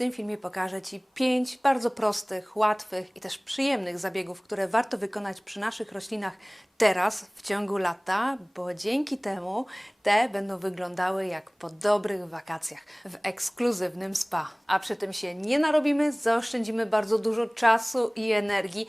tym filmie pokażę Ci pięć bardzo prostych, łatwych i też przyjemnych zabiegów, które warto wykonać przy naszych roślinach teraz, w ciągu lata, bo dzięki temu te będą wyglądały jak po dobrych wakacjach w ekskluzywnym spa. A przy tym się nie narobimy, zaoszczędzimy bardzo dużo czasu i energii.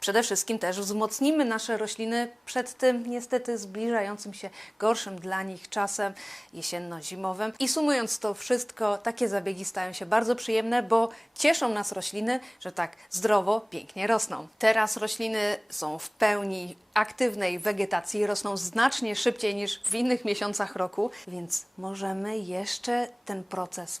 Przede wszystkim też wzmocnimy nasze rośliny przed tym niestety zbliżającym się gorszym dla nich czasem jesienno-zimowym. I sumując to wszystko, takie zabiegi stają się bardzo przyjemne, bo cieszą nas rośliny, że tak zdrowo, pięknie rosną. Teraz rośliny są w pełni aktywnej wegetacji, rosną znacznie szybciej niż w innych miesiącach roku, więc możemy jeszcze ten proces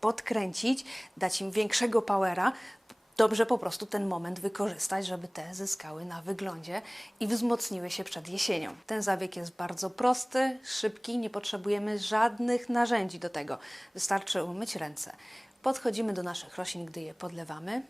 podkręcić, dać im większego powera, dobrze po prostu ten moment wykorzystać, żeby te zyskały na wyglądzie i wzmocniły się przed jesienią. Ten zabieg jest bardzo prosty, szybki, nie potrzebujemy żadnych narzędzi do tego. Wystarczy umyć ręce. Podchodzimy do naszych roślin, gdy je podlewamy.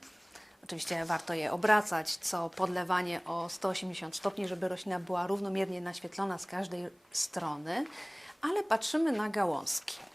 Oczywiście warto je obracać, co podlewanie o 180 stopni, żeby roślina była równomiernie naświetlona z każdej strony, ale patrzymy na gałązki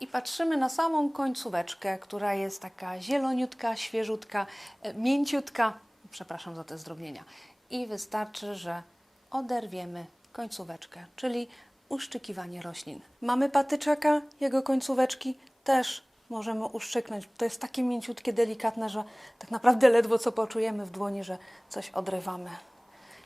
i patrzymy na samą końcóweczkę, która jest taka zieloniutka, świeżutka, e, mięciutka. Przepraszam za te zdrobnienia. I wystarczy, że oderwiemy końcóweczkę, czyli uszczykiwanie roślin. Mamy patyczaka, jego końcóweczki też możemy uszczyknąć. To jest takie mięciutkie, delikatne, że tak naprawdę ledwo co poczujemy w dłoni, że coś odrywamy.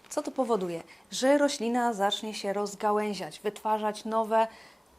Co to powoduje? Że roślina zacznie się rozgałęziać, wytwarzać nowe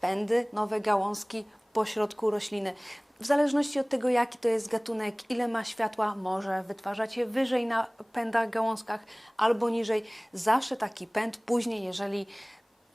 pędy, nowe gałązki pośrodku rośliny. W zależności od tego, jaki to jest gatunek, ile ma światła, może wytwarzać je wyżej na pędach, gałązkach albo niżej. Zawsze taki pęd później, jeżeli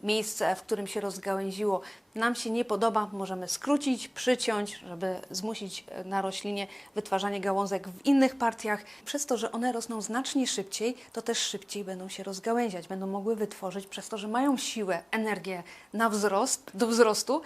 miejsce, w którym się rozgałęziło, nam się nie podoba, możemy skrócić, przyciąć, żeby zmusić na roślinie wytwarzanie gałązek w innych partiach. Przez to, że one rosną znacznie szybciej, to też szybciej będą się rozgałęziać, będą mogły wytworzyć, przez to, że mają siłę, energię na wzrost, do wzrostu,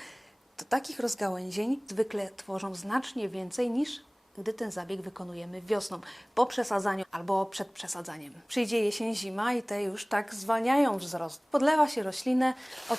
to takich rozgałęzień zwykle tworzą znacznie więcej niż gdy ten zabieg wykonujemy wiosną, po przesadzaniu albo przed przesadzaniem. Przyjdzie jesień, zima i te już tak zwalniają wzrost. Podlewa się roślinę, ok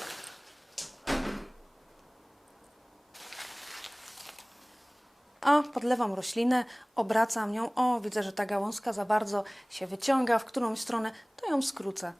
A podlewam roślinę, obracam ją. O, widzę, że ta gałązka za bardzo się wyciąga w którąś stronę, to ją skrócę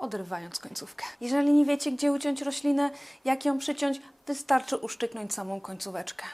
odrywając końcówkę. Jeżeli nie wiecie, gdzie uciąć roślinę, jak ją przyciąć, wystarczy uszczyknąć samą końcóweczkę.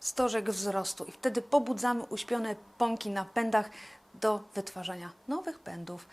Stożek wzrostu i wtedy pobudzamy uśpione pąki na pędach do wytwarzania nowych pędów.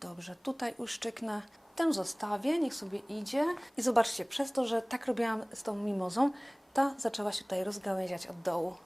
Dobrze, tutaj uszczyknę. Ten zostawię, niech sobie idzie. I zobaczcie, przez to, że tak robiłam z tą mimozą, ta zaczęła się tutaj rozgałęziać od dołu.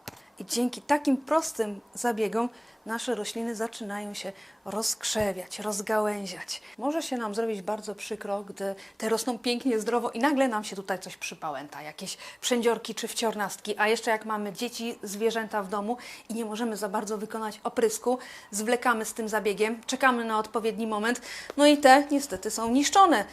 I dzięki takim prostym zabiegom nasze rośliny zaczynają się rozkrzewiać, rozgałęziać. Może się nam zrobić bardzo przykro, gdy te rosną pięknie, zdrowo i nagle nam się tutaj coś przypałęta, jakieś przędziorki czy wciornastki, a jeszcze jak mamy dzieci, zwierzęta w domu i nie możemy za bardzo wykonać oprysku, zwlekamy z tym zabiegiem, czekamy na odpowiedni moment, no i te niestety są niszczone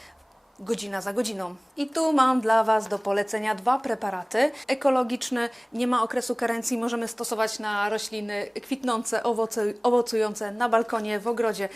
godzina za godziną. I tu mam dla Was do polecenia dwa preparaty ekologiczne, nie ma okresu karencji, możemy stosować na rośliny kwitnące, owoce, owocujące na balkonie, w ogrodzie,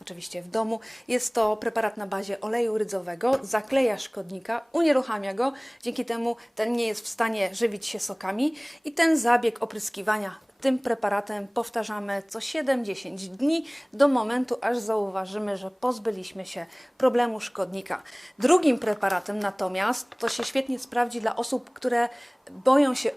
oczywiście w domu. Jest to preparat na bazie oleju rydzowego, zakleja szkodnika, unieruchamia go, dzięki temu ten nie jest w stanie żywić się sokami i ten zabieg opryskiwania tym preparatem powtarzamy co 7-10 dni do momentu, aż zauważymy, że pozbyliśmy się problemu szkodnika. Drugim preparatem natomiast to się świetnie sprawdzi dla osób, które boją się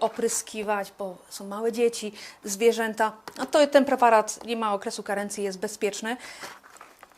opryskiwać, bo są małe dzieci, zwierzęta. No to ten preparat nie ma okresu karencji, jest bezpieczny.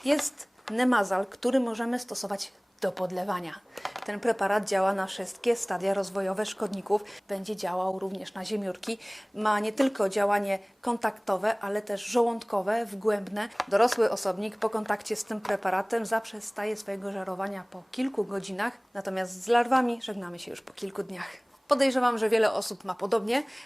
Jest Nemazal, który możemy stosować do podlewania. Ten preparat działa na wszystkie stadia rozwojowe szkodników, będzie działał również na ziemiórki. Ma nie tylko działanie kontaktowe, ale też żołądkowe, wgłębne. Dorosły osobnik po kontakcie z tym preparatem zaprzestaje swojego żarowania po kilku godzinach, natomiast z larwami żegnamy się już po kilku dniach. Podejrzewam, że wiele osób ma podobnie.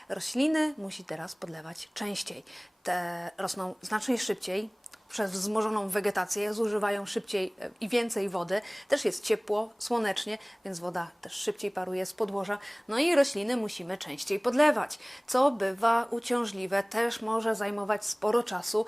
Rośliny musi teraz podlewać częściej. Te rosną znacznie szybciej, przez wzmożoną wegetację zużywają szybciej e, i więcej wody. Też jest ciepło, słonecznie, więc woda też szybciej paruje z podłoża. No i rośliny musimy częściej podlewać, co bywa uciążliwe, też może zajmować sporo czasu.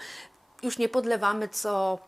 Już nie podlewamy co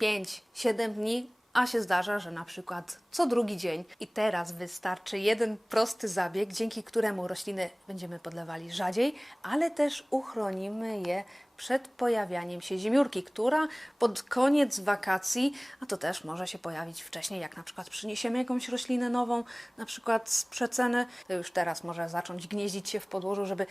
5-7 dni, a się zdarza, że na przykład co drugi dzień. I teraz wystarczy jeden prosty zabieg, dzięki któremu rośliny będziemy podlewali rzadziej, ale też uchronimy je przed pojawianiem się ziemiórki, która pod koniec wakacji, a to też może się pojawić wcześniej, jak na przykład przyniesiemy jakąś roślinę nową, na przykład z przeceny, to już teraz może zacząć gnieździć się w podłożu, żeby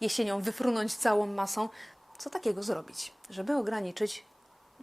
jesienią wyfrunąć całą masą. Co takiego zrobić, żeby ograniczyć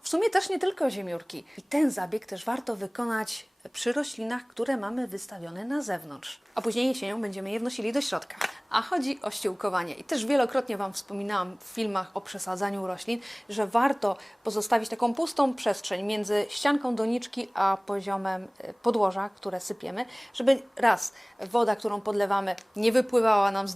w sumie też nie tylko ziemiórki. I ten zabieg też warto wykonać przy roślinach, które mamy wystawione na zewnątrz. A później jesienią będziemy je wnosili do środka. A chodzi o ściółkowanie. I też wielokrotnie Wam wspominałam w filmach o przesadzaniu roślin, że warto pozostawić taką pustą przestrzeń między ścianką doniczki a poziomem e, podłoża, które sypiemy, żeby raz woda, którą podlewamy, nie wypływała nam z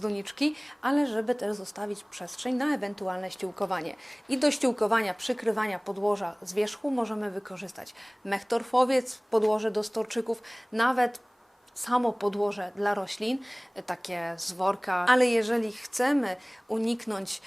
doniczki, ale żeby też zostawić przestrzeń na ewentualne ściółkowanie. I do ściółkowania, przykrywania podłoża z wierzchu możemy wykorzystać mechtorfowiec, podłoże do storczyków, nawet samo podłoże dla roślin, y, takie z worka, ale jeżeli chcemy uniknąć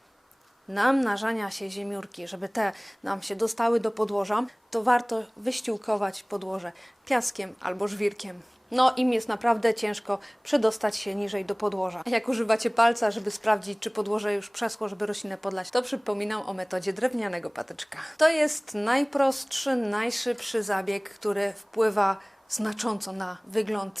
namnażania się ziemiórki, żeby te nam się dostały do podłoża, to warto wyściółkować podłoże piaskiem albo żwirkiem. No, im jest naprawdę ciężko przedostać się niżej do podłoża. Jak używacie palca, żeby sprawdzić, czy podłoże już przeschło, żeby roślinę podlać, to przypominam o metodzie drewnianego patyczka. To jest najprostszy, najszybszy zabieg, który wpływa znacząco na wygląd,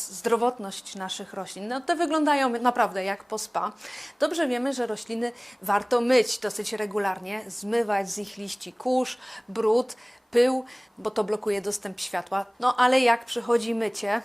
zdrowotność naszych roślin. No, te wyglądają naprawdę jak po spa. Dobrze wiemy, że rośliny warto myć dosyć regularnie, zmywać z ich liści kurz, brud, pył, bo to blokuje dostęp światła. No ale jak przychodzi mycie,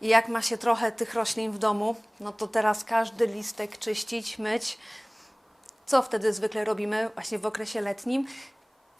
i jak ma się trochę tych roślin w domu, no to teraz każdy listek czyścić, myć. Co wtedy zwykle robimy właśnie w okresie letnim?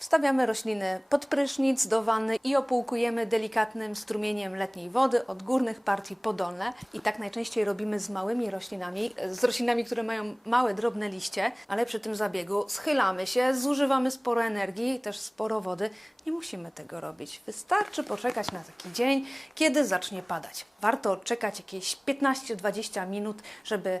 Wstawiamy rośliny pod prysznic do wanny i opłukujemy delikatnym strumieniem letniej wody od górnych partii podolne. I tak najczęściej robimy z małymi roślinami, z roślinami, które mają małe, drobne liście, ale przy tym zabiegu schylamy się, zużywamy sporo energii też sporo wody. Nie musimy tego robić. Wystarczy poczekać na taki dzień, kiedy zacznie padać. Warto czekać jakieś 15-20 minut, żeby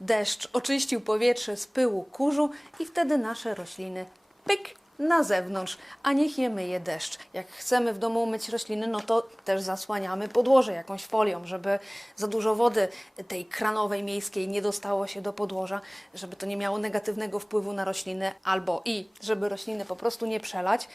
deszcz oczyścił powietrze z pyłu kurzu i wtedy nasze rośliny pyk na zewnątrz, a niech je myje deszcz. Jak chcemy w domu umyć rośliny, no to też zasłaniamy podłoże jakąś folią, żeby za dużo wody tej kranowej miejskiej nie dostało się do podłoża, żeby to nie miało negatywnego wpływu na rośliny, albo i żeby rośliny po prostu nie przelać.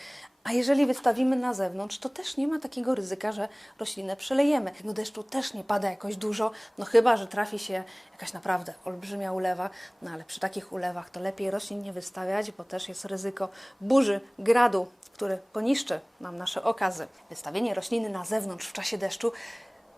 A jeżeli wystawimy na zewnątrz, to też nie ma takiego ryzyka, że roślinę przelejemy. Tego deszczu też nie pada jakoś dużo, no chyba, że trafi się jakaś naprawdę olbrzymia ulewa, no ale przy takich ulewach to lepiej roślin nie wystawiać, bo też jest ryzyko burzy, gradu, który poniszczy nam nasze okazy. Wystawienie rośliny na zewnątrz w czasie deszczu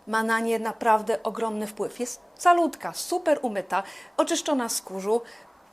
ma na nie naprawdę ogromny wpływ. Jest calutka, super umyta, oczyszczona z kurzu,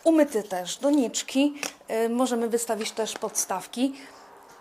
umyty też doniczki, yy, możemy wystawić też podstawki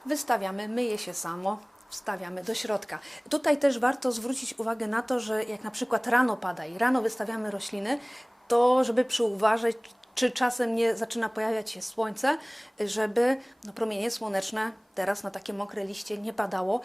wystawiamy, myje się samo, wstawiamy do środka. Tutaj też warto zwrócić uwagę na to, że jak na przykład rano pada i rano wystawiamy rośliny, to żeby przyuważyć, czy czasem nie zaczyna pojawiać się słońce, żeby no, promienie słoneczne teraz na takie mokre liście nie padało.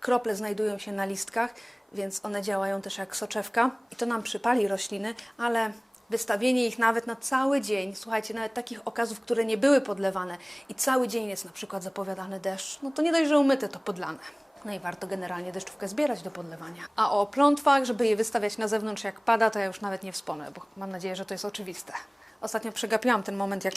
Krople znajdują się na listkach, więc one działają też jak soczewka i to nam przypali rośliny, ale wystawienie ich nawet na cały dzień, słuchajcie, nawet takich okazów, które nie były podlewane i cały dzień jest na przykład zapowiadany deszcz, no to nie dość, że umyte, to podlane. No i warto generalnie deszczówkę zbierać do podlewania. A o plątwach, żeby je wystawiać na zewnątrz jak pada, to ja już nawet nie wspomnę, bo mam nadzieję, że to jest oczywiste. Ostatnio przegapiłam ten moment, jak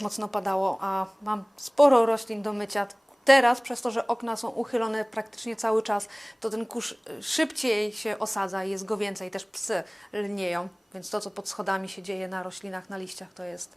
mocno padało, a mam sporo roślin do mycia. Teraz, przez to, że okna są uchylone praktycznie cały czas, to ten kurz y, szybciej się osadza i jest go więcej. Też psy lnieją, więc to, co pod schodami się dzieje na roślinach, na liściach, to jest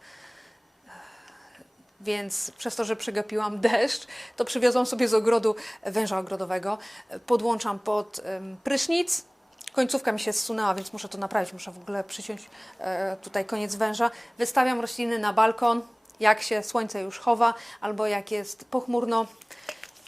więc przez to, że przegapiłam deszcz, to przywiozłam sobie z ogrodu węża ogrodowego, podłączam pod prysznic. Końcówka mi się zsunęła, więc muszę to naprawić. Muszę w ogóle przyciąć e, tutaj koniec węża. Wystawiam rośliny na balkon, jak się słońce już chowa, albo jak jest pochmurno.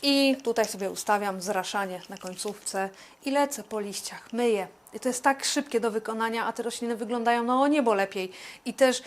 I tutaj sobie ustawiam zraszanie na końcówce i lecę po liściach, myję. I to jest tak szybkie do wykonania, a te rośliny wyglądają no o niebo lepiej. I też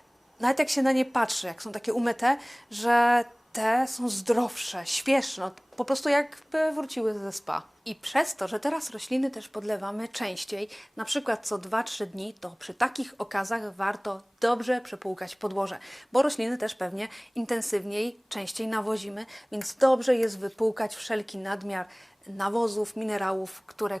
nawet jak się na nie patrzy, jak są takie umyte, że te są zdrowsze, świeższe, no, po prostu jakby wróciły ze spa. I przez to, że teraz rośliny też podlewamy częściej, na przykład co 2-3 dni, to przy takich okazach warto dobrze przepłukać podłoże, bo rośliny też pewnie intensywniej, częściej nawozimy, więc dobrze jest wypłukać wszelki nadmiar nawozów, minerałów, które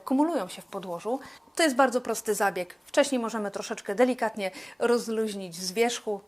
kumulują się w podłożu. To jest bardzo prosty zabieg. Wcześniej możemy troszeczkę delikatnie rozluźnić z wierzchu,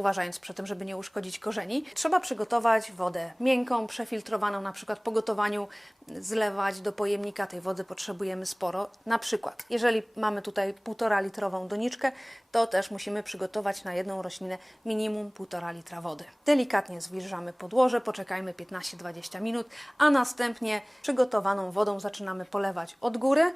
uważając przy tym, żeby nie uszkodzić korzeni. Trzeba przygotować wodę miękką, przefiltrowaną, na przykład po gotowaniu zlewać do pojemnika tej wody potrzebujemy sporo. Na przykład, jeżeli mamy tutaj 1,5 litrową doniczkę, to też musimy przygotować na jedną roślinę minimum 1,5 litra wody. Delikatnie zwilżamy podłoże, poczekajmy 15-20 minut, a następnie przygotowaną wodą zaczynamy polewać od góry,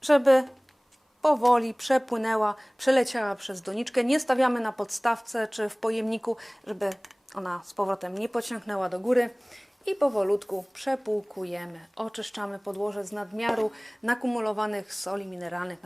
żeby powoli przepłynęła, przeleciała przez doniczkę. Nie stawiamy na podstawce czy w pojemniku, żeby ona z powrotem nie pociągnęła do góry. I powolutku przepłukujemy. Oczyszczamy podłoże z nadmiaru nakumulowanych soli mineralnych,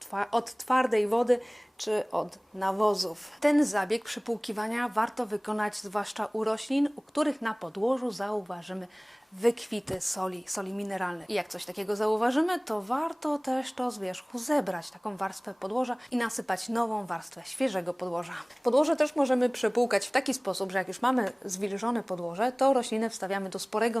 twa- od twardej wody czy od nawozów. Ten zabieg przepłukiwania warto wykonać zwłaszcza u roślin, u których na podłożu zauważymy wykwity soli, soli mineralnych. I jak coś takiego zauważymy, to warto też to z wierzchu zebrać, taką warstwę podłoża i nasypać nową warstwę świeżego podłoża. Podłoże też możemy przepłukać w taki sposób, że jak już mamy zwilżone podłoże, to roślinę wstawiamy do sporego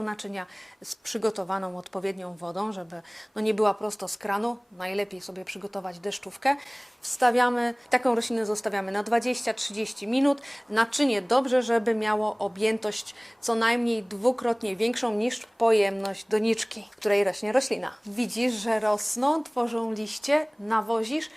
naczynia z przygotowaną odpowiednią wodą, żeby no nie była prosto z kranu. Najlepiej sobie przygotować deszczówkę. Wstawiamy, taką roślinę zostawiamy na 20-30 minut. Naczynie dobrze, żeby miało objętość co najmniej dwukrotnie większą niż pojemność doniczki, w której rośnie roślina. Widzisz, że rosną, tworzą liście, nawozisz,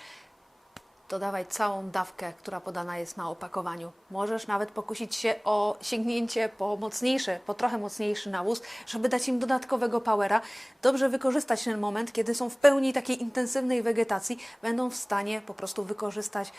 dodawaj całą dawkę, która podana jest na opakowaniu. Możesz nawet pokusić się o sięgnięcie po mocniejszy, po trochę mocniejszy nawóz, żeby dać im dodatkowego powera. Dobrze wykorzystać ten moment, kiedy są w pełni takiej intensywnej wegetacji, będą w stanie po prostu wykorzystać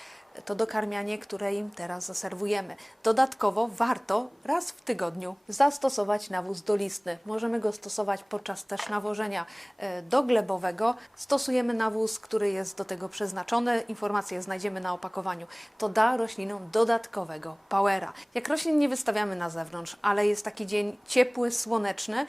to dokarmianie, które im teraz zaserwujemy. Dodatkowo warto raz w tygodniu zastosować nawóz dolistny. Możemy go stosować podczas też nawożenia e, doglebowego. Stosujemy nawóz, który jest do tego przeznaczony. Informacje znajdziemy na opakowaniu. To da roślinom dodatkowego powera. Jak roślin nie wystawiamy na zewnątrz, ale jest taki dzień ciepły, słoneczny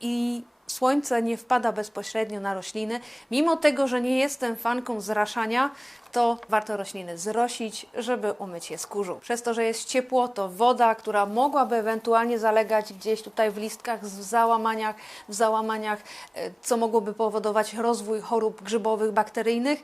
i słońce nie wpada bezpośrednio na rośliny, mimo tego, że nie jestem fanką zraszania, to warto rośliny zrosić, żeby umyć je z kurzu. Przez to, że jest ciepło, to woda, która mogłaby ewentualnie zalegać gdzieś tutaj w listkach, w załamaniach, w załamaniach, e, co mogłoby powodować rozwój chorób grzybowych, bakteryjnych,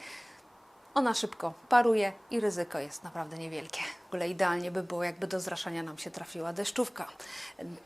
ona szybko paruje i ryzyko jest naprawdę niewielkie. W ogóle idealnie by było, jakby do zraszania nam się trafiła deszczówka.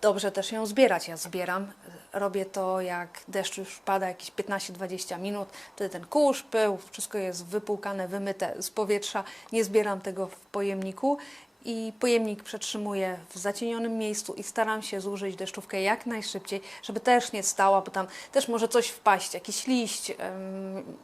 Dobrze też ją zbierać. Ja zbieram, robię to jak deszcz już pada jakieś 15-20 minut, wtedy ten kurz, pył, wszystko jest wypłukane, wymyte z powietrza. Nie zbieram tego w pojemniku i pojemnik przetrzymuję w zacienionym miejscu i staram się zużyć deszczówkę jak najszybciej, żeby też nie stała, bo tam też może coś wpaść, jakiś liść,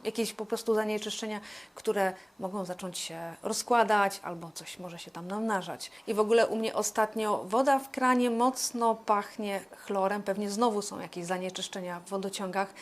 jakieś po prostu zanieczyszczenia, które mogą zacząć się rozkładać albo coś może się tam namnażać. I w ogóle u mnie ostatnio woda w kranie mocno pachnie chlorem, pewnie znowu są jakieś zanieczyszczenia w wodociągach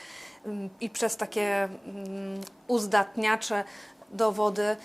i przez takie mm, uzdatniacze do wody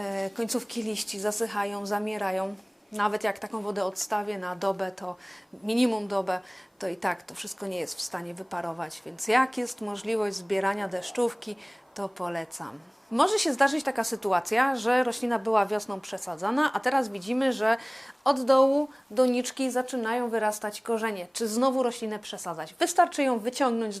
końcówki liści zasychają, zamierają. Nawet jak taką wodę odstawię na dobę, to minimum dobę, to i tak to wszystko nie jest w stanie wyparować. Więc jak jest możliwość zbierania deszczówki, to polecam. Może się zdarzyć taka sytuacja, że roślina była wiosną przesadzana, a teraz widzimy, że od dołu doniczki zaczynają wyrastać korzenie. Czy znowu roślinę przesadzać? Wystarczy ją wyciągnąć z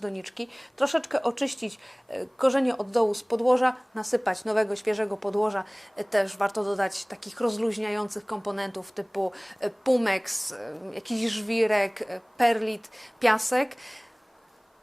doniczki, troszeczkę oczyścić e, korzenie od dołu z podłoża, nasypać nowego, świeżego podłoża. E, Też warto dodać takich rozluźniających komponentów typu e, pumex, e, jakiś żwirek, perlit, piasek.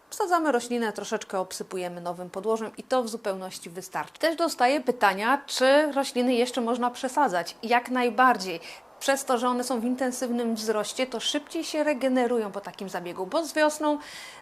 Wsadzamy roślinę, troszeczkę obsypujemy nowym podłożem i to w zupełności wystarczy. Też dostaję pytania, czy rośliny jeszcze można przesadzać. Jak najbardziej. Przez to, że one są w intensywnym wzroście, to szybciej się regenerują po takim zabiegu, bo z wiosną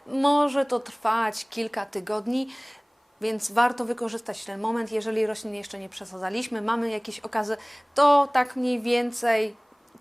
może to trwać kilka tygodni. Więc warto wykorzystać ten moment, jeżeli roślin jeszcze nie przesadzaliśmy, mamy jakieś okazy, to tak mniej więcej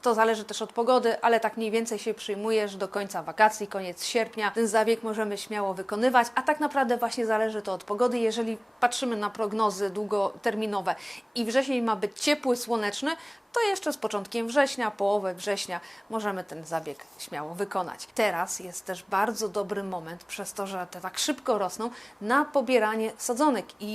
to zależy też od pogody, ale tak mniej więcej się przyjmuje, że do końca wakacji, koniec sierpnia, ten zabieg możemy śmiało wykonywać, a tak naprawdę właśnie zależy to od pogody. Jeżeli patrzymy na prognozy długoterminowe i wrzesień ma być ciepły, słoneczny, to jeszcze z początkiem września, połowę września możemy ten zabieg śmiało wykonać. Teraz jest też bardzo dobry moment, przez to, że te tak szybko rosną, na pobieranie sadzonek i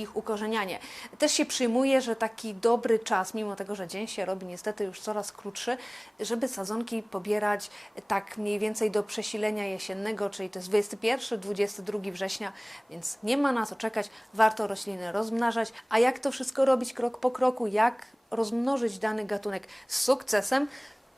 ich ukorzenianie. Też się przyjmuje, że taki dobry czas, mimo tego, że dzień się robi niestety już coraz krótszy, żeby sadzonki pobierać tak mniej więcej do przesilenia jesiennego, czyli to jest 21-22 września, więc nie ma na co czekać, warto rośliny rozmnażać. A jak to wszystko robić krok po kroku, jak rozmnożyć dany gatunek z sukcesem,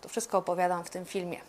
to wszystko opowiadam w tym filmie.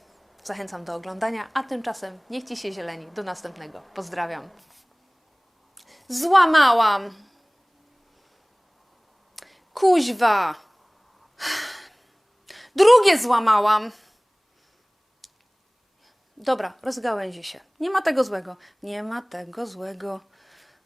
Zachęcam do oglądania, a tymczasem niech Ci się zieleni. Do następnego. Pozdrawiam. Złamałam! Kuźwa! Drugie złamałam! Dobra, rozgałęzi się. Nie ma tego złego. Nie ma tego złego.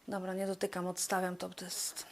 Dobra, nie dotykam, odstawiam to, to jest...